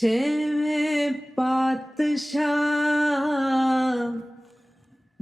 ਛੇਵੇਂ ਪਾਤਸ਼ਾਹ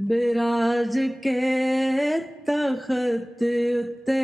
ਬਿਰਾਜ ਕੇ ਤਖਤ ਉਤੇ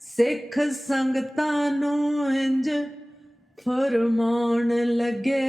ਸਿੱਖ ਸੰਗਤਾਂ ਨੂੰ ਇੰਜ ਫਰਮਾਉਣ ਲੱਗੇ।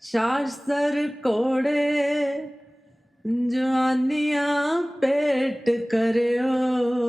ਸ਼ਾਸਤਰ ਕੋੜੇ ਜਵਾਨੀਆਂ ਪੇਟ ਕਰਿਓ।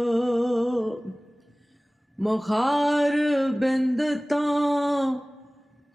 ਮੁਖਾਰ ਬਿੰਦ ਤਾਂ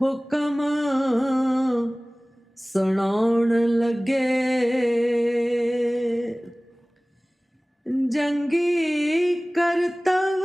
ਹੁਕਮ ਸੁਣਾਉਣ ਲੱਗੇ। ਜੰਗੀ ਕਰਤਵ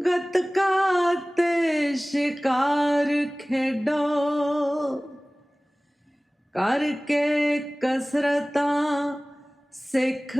ਗਤਕਾ ਤੇ ਸ਼ਿਕਾਰ ਖੇਡੋ। ਕਰਕੇ ਕਸਰਤਾਂ ਸਿੱਖ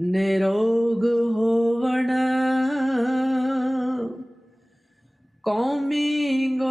ਨਿਰੋਗ ਹੋਵਣ।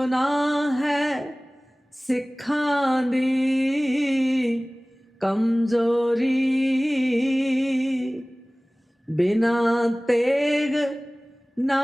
ਗੁਨਾਹ ਹੈ ਸਿੱਖਾਂ ਦੀ ਕਮਜ਼ੋਰੀ। ਬਿਨਾ ਤੇਗ ਨਾ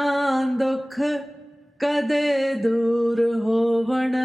ਦੁੱਖ ਕਦੇ ਦੂਰ ਹੋਵਣ।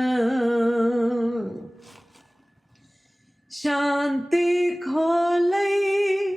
ਸ਼ਾਂਤੀ ਖੋ ਲਈ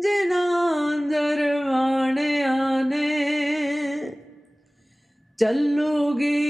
ਜਿਨਾਂ ਦਰਵਾਣਿਆਂ ਨੇ। ਚੱਲੂਗੀ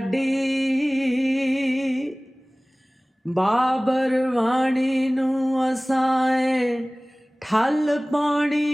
ਸਾਡੀ। ਬਾਬਰ ਵਾਣੀ ਨੂੰ ਅਸਾਏ ਠੱਲ ਪਾਣੀ।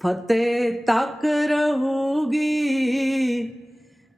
ਫਤਿਹ ਤੱਕ ਰਹੂਗੀ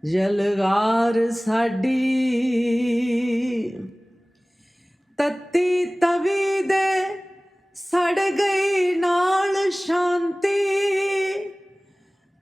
ਜਲਗਾਰ ਸਾਡੀ। ਤਤੀ ਤਵੀ ਦੇ ਸੜ ਗਈ ਨਾਲ ਸ਼ਾਂਤੀ।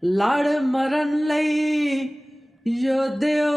ਲੜ ਮਰਨ ਲਈ ਯੋਧਿਓ,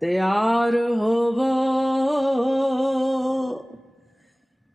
ਤਿਆਰ ਹੋਵੋ।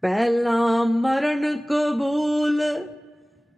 ਪਹਿਲਾ ਮਰਨ ਕਬੂਲ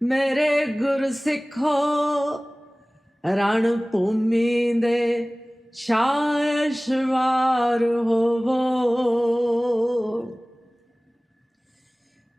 ਮੇਰੇ ਗੁਰ ਸਿੱਖੋ। ਰਣ ਭੂਮੀ ਦੇ ਸ਼ਾਇਸ਼ਵਾਰ ਹੋਵੋ।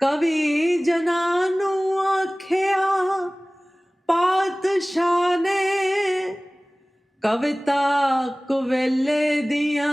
ਕਵੀ ਜਨਾਂ ਨੂੰ ਆਖਿਆ, ਪਾਤਸ਼ਾਹ ਕਵਿਤਾ ਕੁਵੇਲੇ ਦੀਆਂ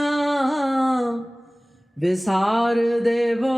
ਵਿਸਾਰ ਦੇਵੋ।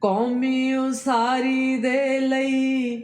ਕੌਮੀ ਉਸਾਰੀ ਦੇ ਲਈ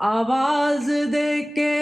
ਆਵਾਜ਼ ਦੇ ਕੇ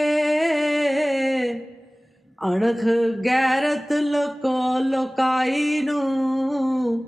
ਅਣਖ ਗੈਰਤ ਲੋਕੋ ਲੋਕਾਈ ਨੂੰ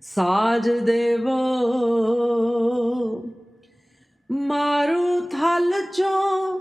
ਸਾਜ ਦੇਵੋ। ਮਾਰੂ ਥਲ ਚੋਂ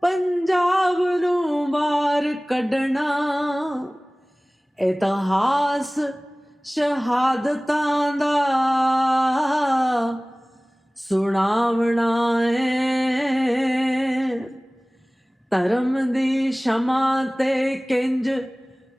ਪੰਜਾਬ ਨੂੰ ਬਾਹਰ ਕੱਢਣਾ। ਇਤਿਹਾਸ ਸ਼ਹਾਦਤਾਂ ਦਾ ਸੁਣਾਵਣਾ ਏ। ਧਰਮ ਦੀ ਸ਼ਮਾ ਤੇ ਕਿੰਜ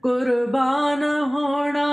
ਕੁਰਬਾਨ ਹੋਣਾ।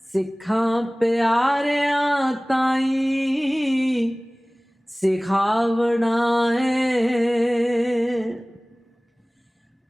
ਸਿੱਖਾਂ ਪਿਆਰਿਆਂ ਤਾਈ ਸਿਖਾਵਣਾ ਏ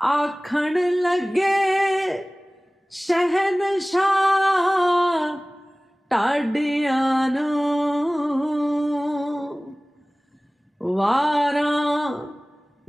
ਆਖਣ ਲੱਗੇ, ਸ਼ਹਿਨਸ਼ਾਹ ਟਾਡੀਆਂ ਨੂੰ। ਵਾਰਾਂ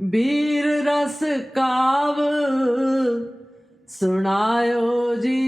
ਵੀਰ ਰਸ ਕਾਵ ਸੁਣਾਇਓ ਜੀ।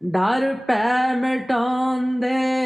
ਡਰ ਪੈ ਮਟਾਉਂਦੇ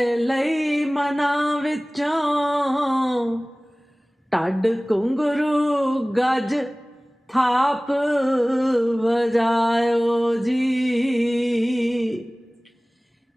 ਮਨਾਂ ਵਿੱਚੋਂ ਟੱਡ ਕੁੰਗਰੂ ਗੱਜ ਥਾਪ ਵਜਾਇਓ ਜੀ।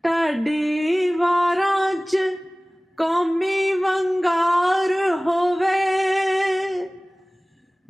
ਢਾਡੀ ਵਾਰਾਂ ਚ ਕੌਮੀ ਵੰਗਾਰ ਹੋਵੇ,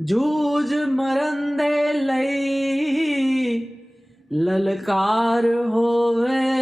ਜੂਝ ਮਰਨ ਦੇ ਲਈ ਲਲਕਾਰ ਹੋਵੇ।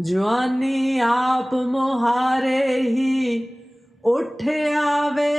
ਜਵਾਨੀ ਆਪ ਮੁਹਾਰੇ ਹੀ ਉੱਠ ਆਵੇ।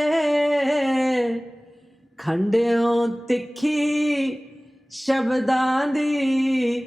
ਖੰਡਿਓ ਤਿੱਖੀ ਸ਼ਬਦਾਂ ਦੀ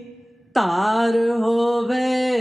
ਧਾਰ ਹੋਵੇ।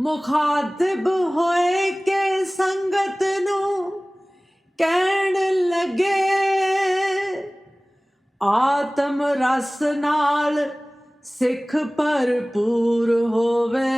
ਮੁਖਾਤਬ ਹੋਏ ਕੇ ਸੰਗਤ ਨੂੰ ਕਹਿਣ ਲੱਗੇ। ਆਤਮ ਰਸ ਨਾਲ ਸਿੱਖ ਭਰਪੂਰ ਹੋਵੇ।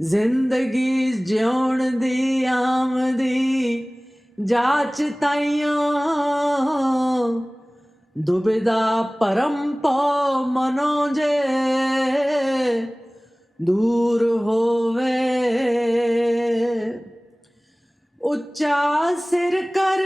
ਜ਼ਿੰਦਗੀ ਜਿਉਣ ਦੀ ਆਮਦੀ ਜਾਚ ਤਾਈਓ ਦੁਬਿਦਾ ਪਰਮ ਪਉ ਮਨੋ ਜੇ ਦੂਰ ਹੋਵੇ। ਉੱਚਾ ਸਿਰ ਕਰ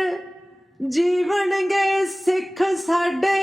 ਜੀਵਨਗੇ ਸਿੱਖ ਸਾਡੇ।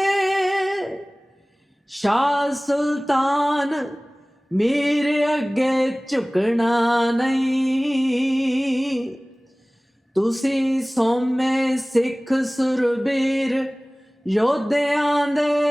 ਸ਼ਾਹ ਸੁਲਤਾਨ ਮੇਰੇ ਅੱਗੇ ਝੁਕਣਾ ਨਹੀਂ। ਤੁਸੀਂ ਸੋਮੇ ਸਿੱਖ ਸੁਰਬੀਰ ਯੋਧਿਆਂ ਦੇ।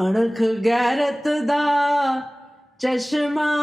ਅਣਖ ਗੈਰਤ ਦਾ ਚਸ਼ਮਾ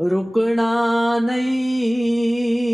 ਰੁਕਣਾ ਨਹੀਂ।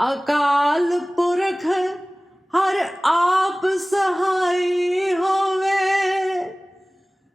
ਅਕਾਲ ਪੁਰਖ, ਹਰ ਆਪ ਸਹਾਈ ਹੋਵੇ।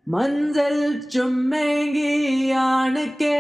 ਮੰਜ਼ਿਲ ਚੁੰਮੇਗੀ ਆਣ ਕੇ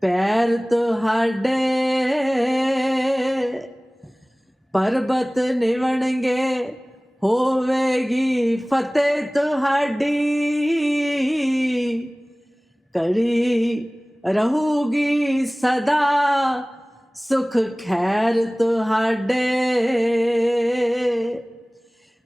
ਪੈਰ ਤੁਹਾਡੇ। ਪਰਬਤ ਨਿਵਣਗੇ, ਹੋਵੇਗੀ ਫਤਿਹ ਤੁਹਾਡੀ। ਕੜੀ ਰਹੂਗੀ ਸਦਾ ਸੁਖ ਖੈਰ ਤੁਹਾਡੇ।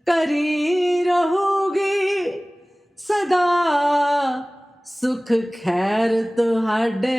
ਕਰੀ ਰਹੂਗੀ ਸਦਾ ਸੁਖ ਖੈਰ ਤੁਹਾਡੇ।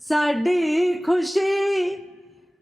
ਸਾਡੀ ਖੁਸ਼ੀ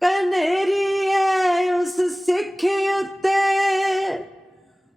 ਕਨੇਰੀ ਹੈ ਉਸ ਸਿੱਖ ਉੱਤੇ।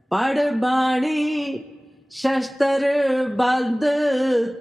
ਪੜ ਬਾਣੀ ਸ਼ਸਤਰ ਬੰਦ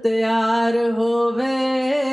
ਤਿਆਰ ਹੋਵੇ।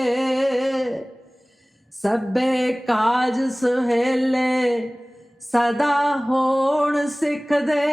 ਸਭੇ ਕਾਜ ਸੁਹੇਲੇ, ਸਦਾ ਹੋਣ ਸਿੱਖਦੇ।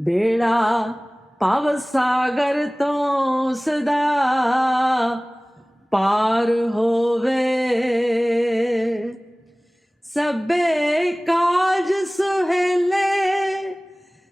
ਬੇੜਾ ਭਵ ਸਾਗਰ ਤੋਂ ਸਦਾ ਪਾਰ ਹੋਵੇ। ਸਭੇ ਕਾਜ ਸੁਹੇਲੇ,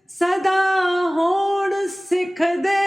ਸਦਾ ਹੋਣ ਸਿੱਖਦੇ।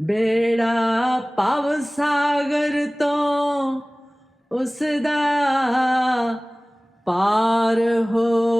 ਬੇੜਾ ਭਵ ਸਾਗਰ ਤੋਂ ਉਸ ਦਾ ਪਾਰ ਹੋ